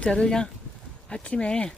모자를 그냥 아침에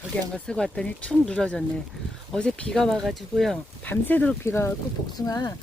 저기 한거 쓰고 왔더니 축 늘어졌네. 어제 비가 와가지고요. 밤새도록 비가 와고 복숭아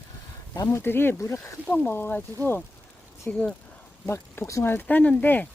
나무들이 물을 흠뻑 먹어가지고 지금 막 복숭아를 따는데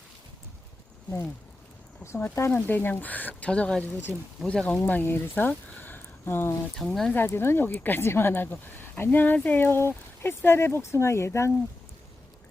네 복숭아 따는데 그냥 막 젖어가지고 지금 모자가 엉망이에요. 그래서 어, 정면 사진은 여기까지만 하고 안녕하세요. 햇살의 복숭아 예당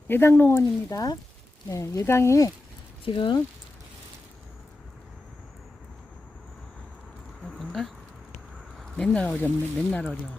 예당농원입니다. 네 예당이 지금 이건가? 맨날 어렵네. 맨날 어려워.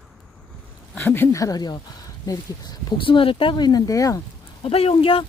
아, 맨날 어려워. 네, 이렇게 복숭아를 따고 있는데요. 어, 빨리 옮겨.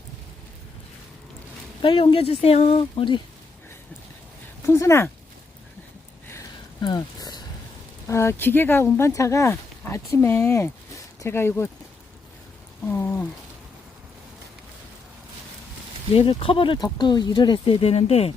빨리 옮겨주세요. 우리, 풍순아. 어, 아, 기계가 운반차가 아침에 제가 이거, 어, 얘를 커버를 덮고 일을 했어야 되는데,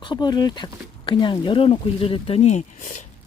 커버를 다 그냥 열어놓고 일을 했더니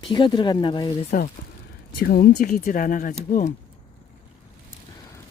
비가 들어갔나 봐요. 그래서 지금 움직이질 않아 가지고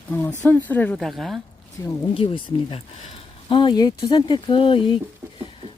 어, 손수레로다가 지금 옮기고 있습니다. 어, 얘 두산테크 이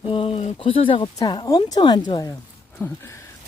어, 고소 작업차 엄청 안 좋아요.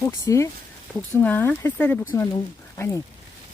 혹시 복숭아 햇살의 복숭아 농 아니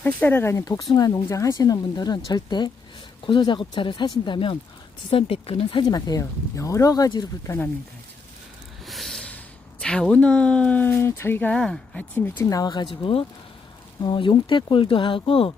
햇살아가 아닌 복숭아 농장 하시는 분들은 절대 고소 작업차를 사신다면 두산테크는 사지 마세요. 여러 가지로 불편합니다. 자, 오늘 저희가 아침 일찍 나와가지고, 어, 용태골도 하고,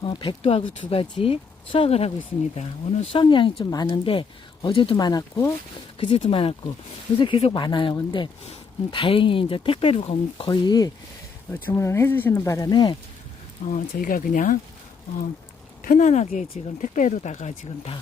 어, 백도 하고 두 가지 수확을 하고 있습니다. 오늘 수확량이 좀 많은데, 어제도 많았고, 그제도 많았고, 요새 계속 많아요. 근데, 음, 다행히 이제 택배로 거- 거의 어, 주문을 해주시는 바람에, 어, 저희가 그냥, 어, 편안하게 지금 택배로다가 지금 다,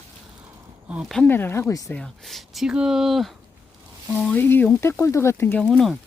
어, 판매를 하고 있어요. 지금, 어, 이 용태골드 같은 경우는,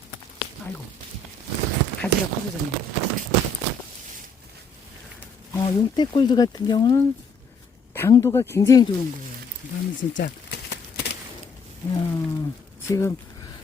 아이고, 가지가 커져졌네. 어, 용태골드 같은 경우는 당도가 굉장히 좋은 거예요. 이거는 진짜, 어, 지금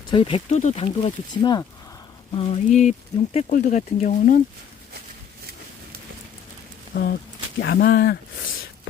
저희 백도도 당도가 좋지만, 어, 이 용태골드 같은 경우는, 어, 아마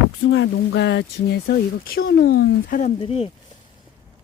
복숭아 농가 중에서 이거 키우는 사람들이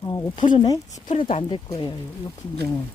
어, 5%네? 10%도 안 될 거예요. 이 품종은.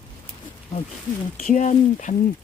어, 기- 귀한 밤,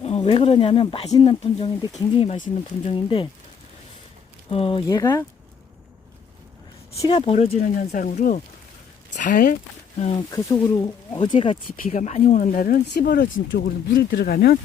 어, 왜 그러냐면 맛있는 품종인데, 굉장히 맛있는 품종인데, 어, 얘가 씨가 벌어지는 현상으로 잘, 어, 그 속으로 어제같이 비가 많이 오는 날은 씨 벌어진 쪽으로 물이 들어가면,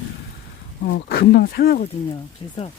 어, 금방 상하거든요. 그래서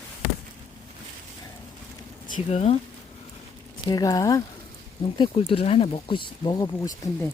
지금 제가 용태꿀들을 하나 먹고 싶- 먹어보고 싶은데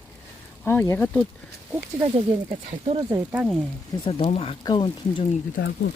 아 얘가 또 꼭지가 저기 하니까 잘 떨어져요 땅에. 그래서 너무 아까운 품종이기도 하고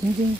굉장히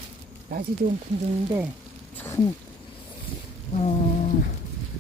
맛이 좋은 품종인데 참 어,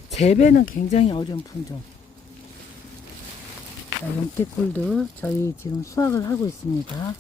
재배는 굉장히 어려운 품종. 자, 용태꿀도 저희 지금 수확을 하고 있습니다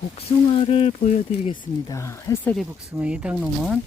복숭아를 보여드리겠습니다 햇살의 복숭아 예당농원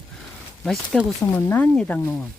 맛있다고 소문난 예당농원.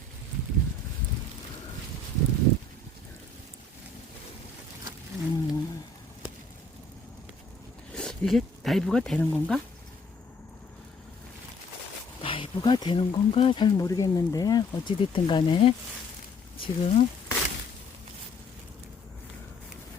음, 이게 라이브가 되는 건가? 라이브가 되는 건가 잘 모르겠는데 어찌됐든 간에 지금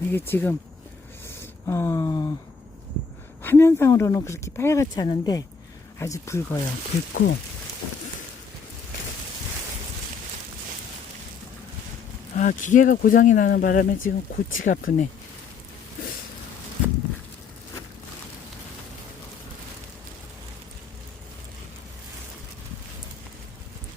이게 지금 어 화면상으로는 그렇게 빨갛지 않은데 아주 붉어요 붉고 아, 기계가 고장이 나는 바람에 지금 고치가 아프네.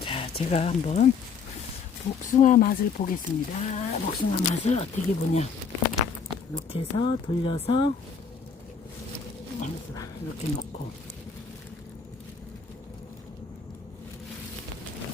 자, 제가 한번 복숭아 맛을 보겠습니다. 복숭아 맛을 어떻게 보냐. 이렇게 해서 돌려서 이렇게 놓고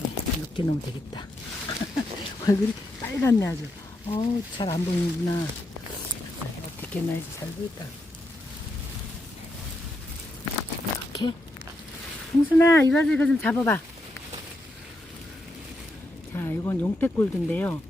네, 이렇게 놓으면 되겠다. 얼굴이 빨갛네 아주. 어우 잘안 보이는구나. 자, 어떻게 나야지 잘 보일까. 이렇게. 홍순아 이거 와서 이거 좀 잡아봐. 자 이건 용태골드인데요.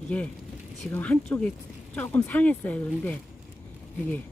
이게 지금 한쪽에 조금 상했어요. 그런데 이게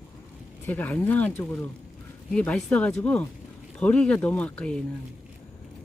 제가 안 상한 쪽으로 이게 맛있어가지고 버리기가 너무 아까 얘는.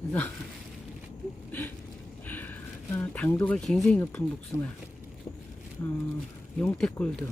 그래서 어, 당도가 굉장히 높은 복숭아. 어, 용태꿀도.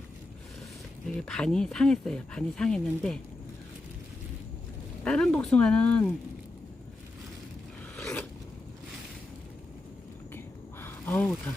여기 반이 상했어요. 반이 상했는데, 다른 복숭아는. 어우, 다.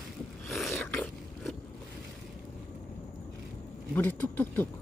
물이 뚝뚝뚝.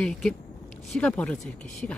이게 이렇게 씨가 벌어져 이렇게 씨가.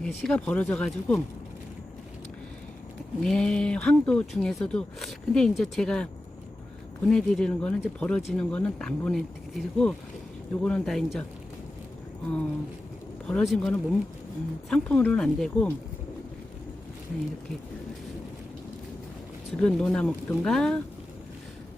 이게 씨가 벌어져 가지고 예 황도 중에서도 근데 이제 제가 보내드리는 거는 이제 벌어지는 거는 안 보내드리고 요거는 다 이제 어 벌어진 거는 몸 음, 상품으로는 안 되고 네, 이렇게 주변 노나 먹든가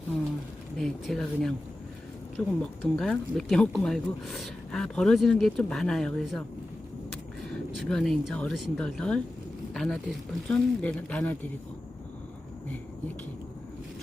어, 네 제가 그냥 조금 먹든가 몇 개 먹고 말고 아 벌어지는 게 좀 많아요 그래서 주변에 이제 어르신들들 나눠드릴 분 좀 나눠드리고 네 이렇게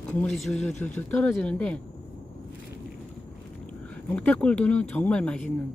국물이 줄줄줄줄 떨어지는데 용태꿀도는 정말 맛있는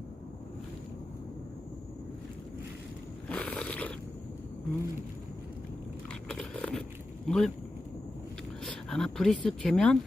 음 이걸 아마 브리스 재면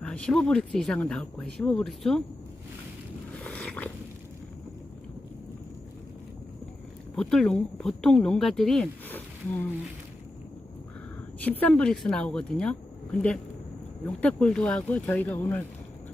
아, 15브릭스 이상은 나올 거예요. 15브릭스. 보통, 농, 보통 농가들이 음, 13브릭스 나오거든요. 근데 용태꿀도 하고 저희가 오늘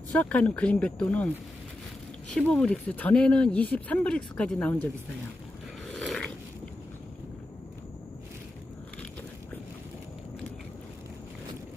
수확하는 그린백도는 15브릭스 전에는 23브릭스까지 나온 적 있어요.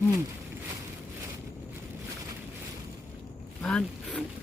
음. 아,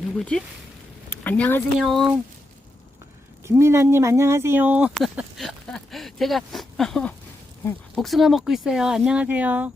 누구지? 안녕하세요. 김민아님, 안녕하세요. 제가, 어, 복숭아 먹고 있어요. 안녕하세요.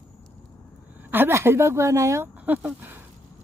아, 알바 구하나요?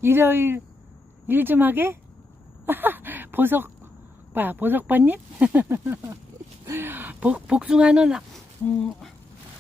일요일, 일 좀 하게? 보석바, 보석바님? 복, 복숭아는, 음,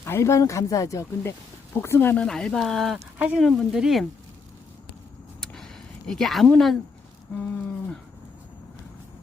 알바는 감사하죠. 근데 복숭아는 알바 하시는 분들이 이게 아무나 음,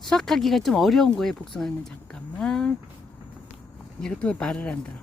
수확하기가 좀 어려운 거예요 복숭아는. 잠깐만. 이것도 왜 말을 안 들어.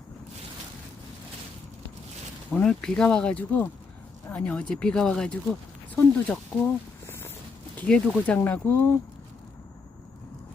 오늘 비가 와가지고 아니 어제 비가 와가지고 손도 젖고 기계도 고장나고.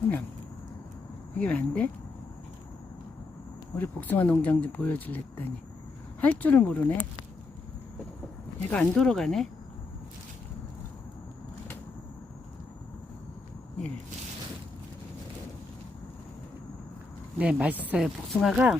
그냥. 이게 왜 안 돼? 우리 복숭아 농장 좀 보여줄랬더니. 할 줄을 모르네. 얘가 안 돌아가네? 예. 네, 맛있어요. 복숭아가,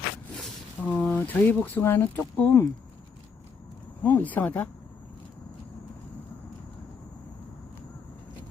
어, 저희 복숭아는 조금, 어, 이상하다.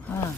아,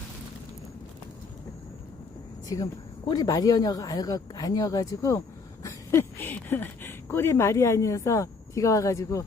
지금 꼴이 말이 아니어가, 아니어가지고, 꼴이 말이 아니어서 비가 와가지고,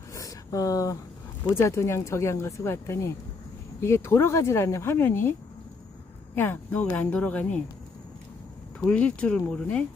어, 모자도 그냥 저기 한 거 쓰고 왔더니, 이게 돌아가질 않네, 화면이. 야, 너 왜 안 돌아가니? 돌릴 줄을 모르네?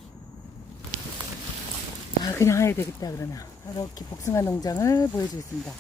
아, 그냥 해야 되겠다, 그러면. 이렇게 복숭아 농장을 보여주겠습니다.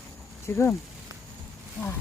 지금, 아,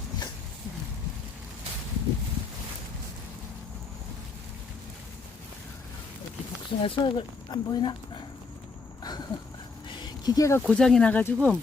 이렇게 복숭아 수확을, 안 보이나? 기계가 고장이 나가지고,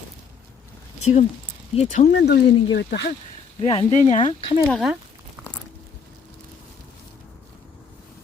지금 이게 정면 돌리는 게 왜또 한, 왜안 되냐? 카메라가?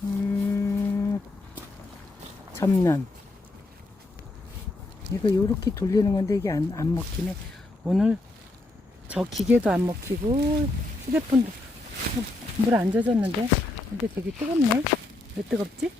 음, 전면. 이거 요렇게 돌리는 건데 이게 안, 안 먹히네. 오늘 저 기계도 안 먹히고 휴대폰도 물 안 젖었는데 근데 되게 뜨겁네. 왜 뜨겁지?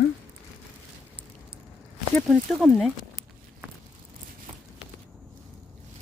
응? 휴대폰이 뜨겁네.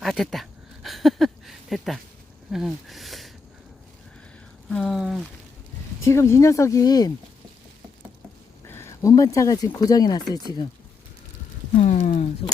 아 됐다. 됐다. 응. 어, 지금 이 녀석이 운반차가 지금 고장이 났어요 지금 음, 속-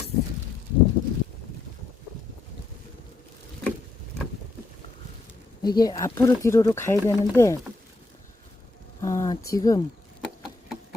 이게 앞으로 뒤로로 가야 되는데 어, 지금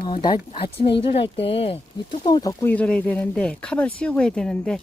어, 나, 아침에 일을 할 때 이 뚜껑을 덮고 일을 해야 되는데 카바를 씌우고 해야 되는데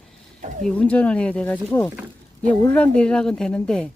이 운전을 해야 돼가지고 얘 오르락 내리락은 되는데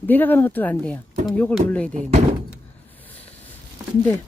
내려가는 것도 안 돼요. 그럼 요걸 눌러야 돼요. 근데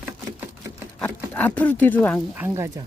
앞, 앞으로 뒤로 안, 안 가죠.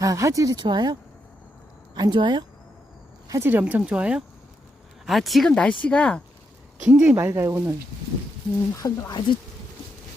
아, 화질이 좋아요? 안 좋아요? 화질이 엄청 좋아요? 아, 지금 날씨가 굉장히 맑아요, 오늘. 음, 하- 아주,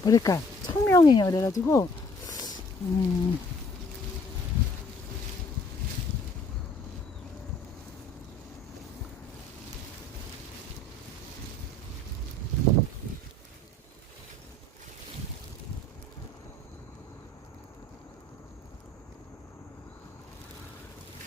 뭐랄까, 청명해요. 그래가지고, 음,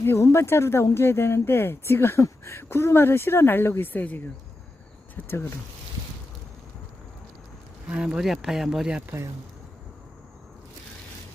이게 운반차로 다 옮겨야 되는데 지금 구루마를 실어 날려고 있어요 지금. 저쪽으로. 아 머리 아파요 머리 아파요.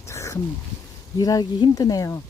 참 일하기 힘드네요.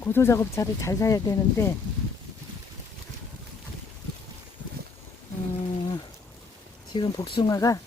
고도 작업차를 잘 사야 되는데. 음, 지금 복숭아가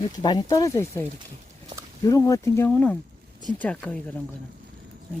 이렇게 많이 떨어져 있어요 이렇게. 이런 거 같은 경우는 진짜 아까워요 그런 거는.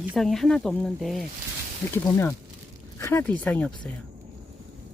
이상이 하나도 없는데 이렇게 보면 하나도 이상이 없어요.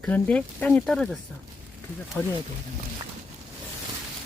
그런데 땅에 떨어졌어. 그래서 버려야 돼요 이런 거.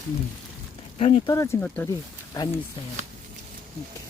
음, 땅에 떨어진 것들이 많이 있어요. 이렇게.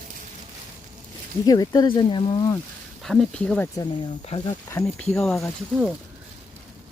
이게 왜 떨어졌냐면 밤에 비가 왔잖아요. 밤에 비가 와가지고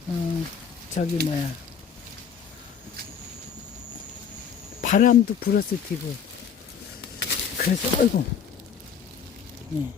음, 저기 뭐야 바람도 불었을 테고. 그래서 어이구 예.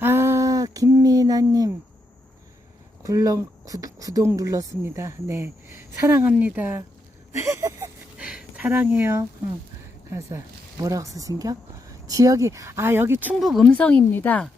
아 김미나님. 굴렁 구, 구독 눌렀습니다. 네. 사랑합니다. 사랑해요. 응. 그래서 뭐라고 쓰신겨? 지역이 아 여기 충북 음성입니다.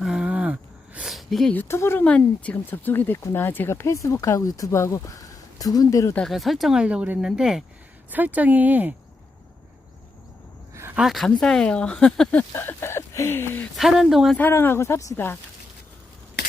아 이게 유튜브로만 지금 접속이 됐구나. 제가 페이스북하고 유튜브하고 두 군데로다가 설정하려고 그랬는데 설정이 아 감사해요. 사는 동안 사랑하고 삽시다.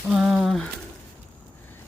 어,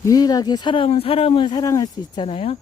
유일하게 사람은 사람을 사랑할 수 있잖아요.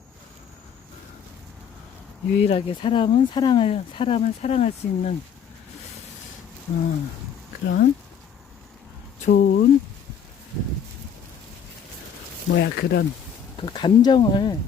유일하게 사람은 사랑을 사람을 사랑할 수 있는 어, 그런 좋은 뭐야 그런 그 감정을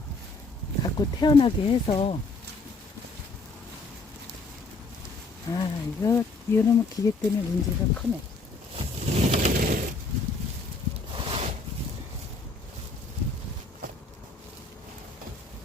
갖고 태어나게 해서. 아 이거 이러면 기계 때문에 문제가 크네.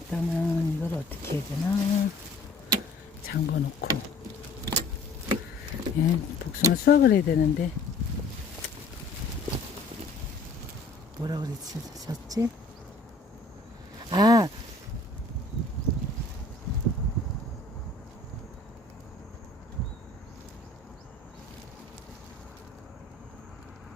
일단은 이걸 어떻게 해야 되나? 잠궈 놓고. 예, 복숭아 수확을 해야 되는데 뭐라 그랬었지? 아,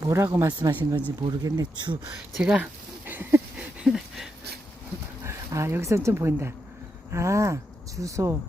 뭐라고 말씀하신 건지 모르겠네. 주, 제가, 아, 여기선 좀 보인다. 아, 주소.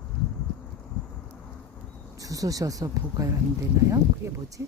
주소셔서 보가 안 되나요? 그게 뭐지?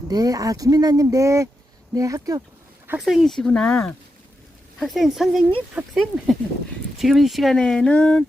네, 아, 김민아님, 네. 네, 학교, 학생이시구나. 학생, 선생님? 학생? 지금 이 시간에는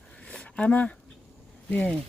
아마, 네.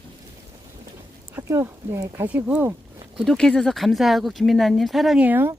학교, 네, 가시고, 구독해줘서 감사하고, 김민아님, 사랑해요.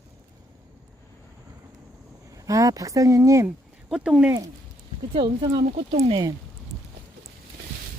아, 박상현님, 꽃동네. 그쵸, 음성하면 꽃동네.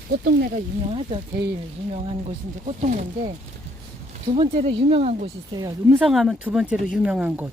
꽃동네가 유명하죠. 제일 유명한 곳이 이제 꽃동네인데, 두 번째로 유명한 곳이 있어요. 음성하면 두 번째로 유명한 곳.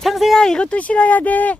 창세야, 이것도 실어야 돼.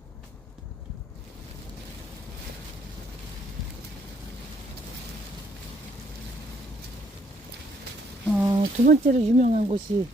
어, 두 번째로 유명한 곳이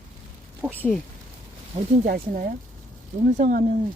혹시 어딘지 아시나요? 음성 하면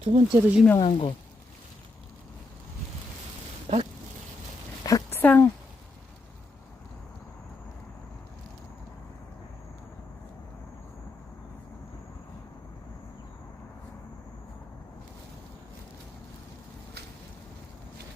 두 번째로 유명한 곳. 박, 박상,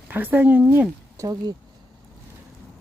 박상현님, 저기,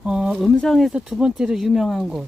어, 음성에서 두 번째로 유명한 곳.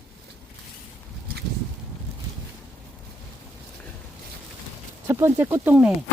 번째 꽃동네.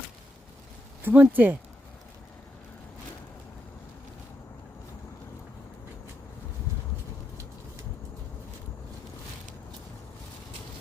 두 번째.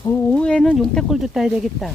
오, 오후에는 용태골도 따야 되겠다.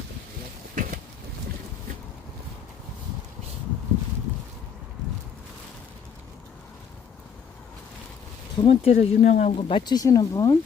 두 번째로 유명한 거 맞추시는 분.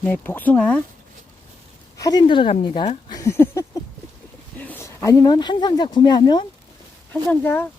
네, 복숭아. 할인 들어갑니다. 아니면 한 상자 구매하면 한 상자,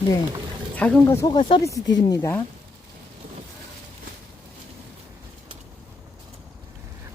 네, 작은 거 소가 서비스 드립니다.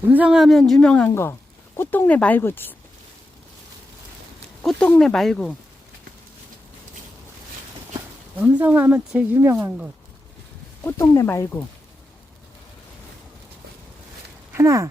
음성하면 유명한 거. 꽃동네 말고, 지- 꽃동네 말고. 음성하면 제일 유명한 것. 꽃동네 말고. 하나,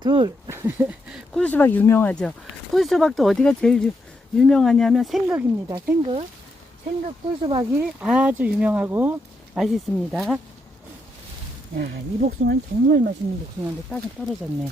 둘. 꿀수박 유명하죠. 꿀수박도 어디가 제일 유, 유명하냐면 생극입니다. 생극. 생극 꿀수박이 아주 유명하고 맛있습니다. 야, 이 복숭아는 정말 맛있는 복숭아인데 딱은 떨어졌네.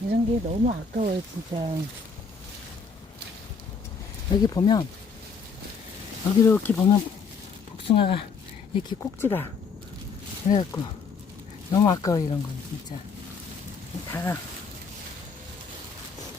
이런 게 너무 아까워요, 진짜. 여기 보면, 여기 이렇게 보면 복숭아가 이렇게 꼭지가 그래갖고 너무 아까워 이런 건 진짜 다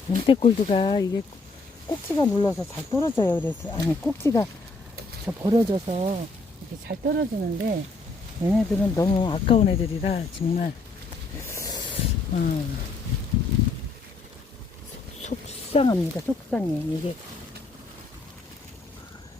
용태골드가 이게 꼭지가 물러서 잘 떨어져요. 그래서 아니 꼭지가 저 버려져서 이렇게 잘 떨어지는데 얘네들은 너무 아까운 애들이라 정말 어, 속- 속상합니다. 속상해. 이게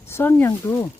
수확량도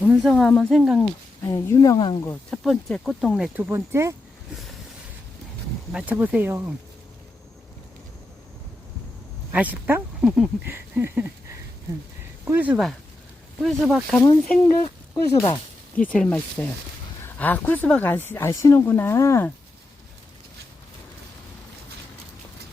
음성하면 생각 아니 유명한 곳. 첫 번째 꽃동네 두 번째. 맞춰보세요. 아쉽다? 꿀수박. 꿀수박 하면 생극 꿀수박이 제일 맛있어요. 아 꿀수박 아시, 아시는구나.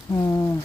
어,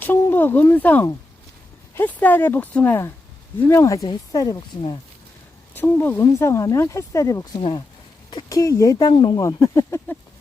충북 음성 햇살의 복숭아. 유명하죠 햇살의 복숭아 충북 음성 하면 햇살의 복숭아 특히 예당 농원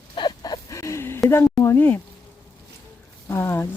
예당 농원이 아,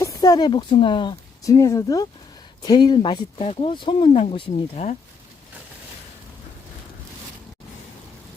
햇살의 복숭아 중에서도 제일 맛있다고 소문난 곳입니다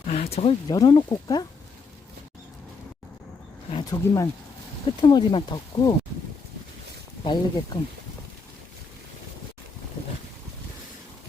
아 저걸 열어놓고 올까? 아, 저기만, 끄트머리만 덮고, 마르게끔.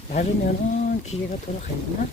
마르면은 기계가 돌아가려나?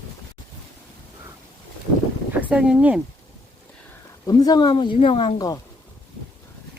박상현님, 음성하면 유명한 거,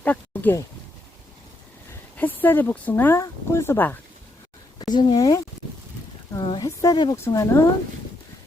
딱 두 개. 햇살의 복숭아, 꿀수박. 그 중에, 어, 햇살의 복숭아는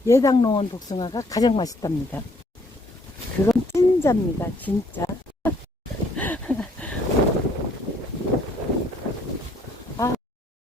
예당농원 복숭아가 가장 맛있답니다. 그건 진짜입니다, 진짜. 아,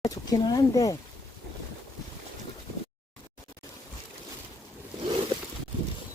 좋기는 한데,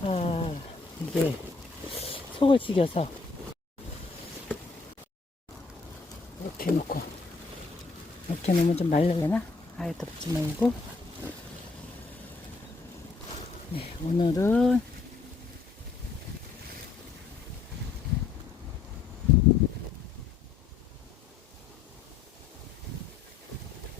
아, 이게 튀겨서 이렇게 놓고, 이렇게 놓으면 좀 말르려나? 아예 덮지 말고. 네, 오늘은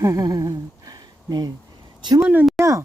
네. 주문은요,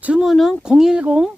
주문은 010,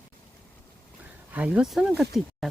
아, 이거 쓰는 것도 있다.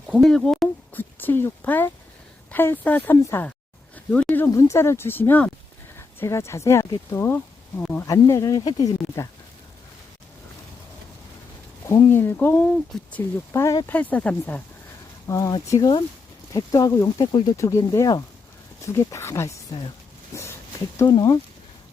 010-9768-8434. 요리로 문자를 주시면 제가 자세하게 또, 어, 안내를 해드립니다. 010-9768-8434. 어, 지금 백도하고 용태꿀도 두 개인데요. 두 개 다 맛있어요. 백도는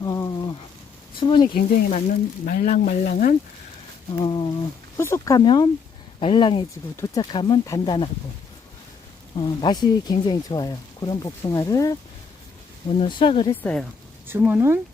어, 수분이 굉장히 많은 말랑말랑한 어, 후숙하면 말랑해지고 도착하면 단단하고 어, 맛이 굉장히 좋아요. 그런 복숭아를 오늘 수확을 했어요. 주문은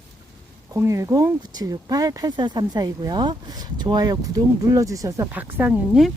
010-9768-8434이고요. 좋아요, 구독 눌러주셔서 박상윤님,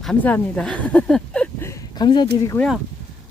감사합니다. 감사드리고요.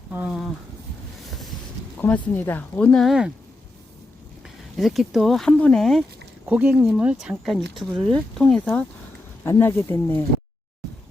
어, 고맙습니다. 오늘 이렇게 또 한 분의 고객님을 잠깐 유튜브를 통해서 만나게 됐네요.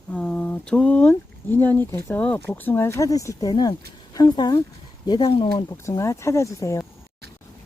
어, 좋은 인연이 돼서 복숭아 사드실 때는 항상 예당농원 복숭아 찾아주세요.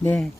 네.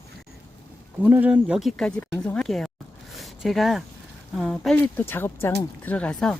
오늘은 여기까지 방송할게요. 제가 어, 빨리 또 작업장 들어가서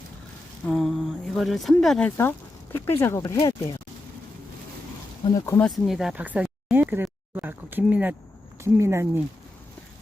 어, 이거를 선별해서 택배 작업을 해야 돼요. 오늘 고맙습니다. 박사님. 그리고 김민아, 김민아님.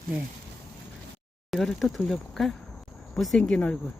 네. 이거를 또 돌려볼까? 못생긴 얼굴.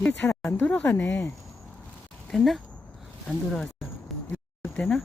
이게 잘 안 돌아가네. 됐나? 안 돌아왔어. 이거 되나?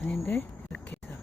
아닌데? 이렇게 해서.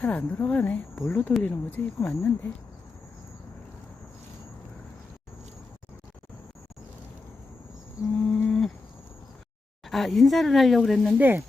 잘 안 돌아가네. 뭘로 돌리는 거지? 이거 맞는데. 음, 아, 인사를 하려고 그랬는데,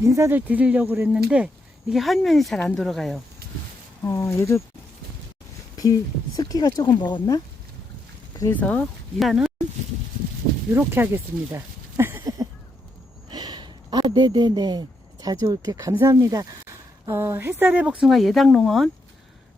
인사를 드리려고 그랬는데, 이게 화면이 잘 안 돌아가요. 어, 얘도 비, 습기가 조금 먹었나? 그래서, 인사는 이렇게 하겠습니다. 아, 네네네. 자주 올게. 감사합니다. 어, 햇살의 복숭아 예당농원.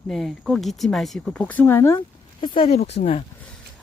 네, 꼭 잊지 마시고. 복숭아는 햇살의 복숭아.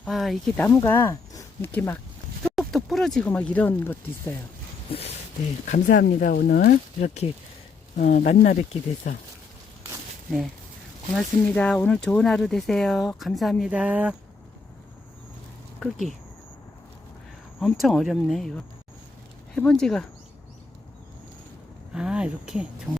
아, 이게 나무가 이렇게 막 뚝뚝 부러지고 막 이런 것도 있어요. 네, 감사합니다. 오늘 이렇게 어, 만나 뵙게 돼서. 네, 고맙습니다. 오늘 좋은 하루 되세요. 감사합니다. 끄기. 엄청 어렵네, 이거. 해본 지가. 아, 이렇게. 정-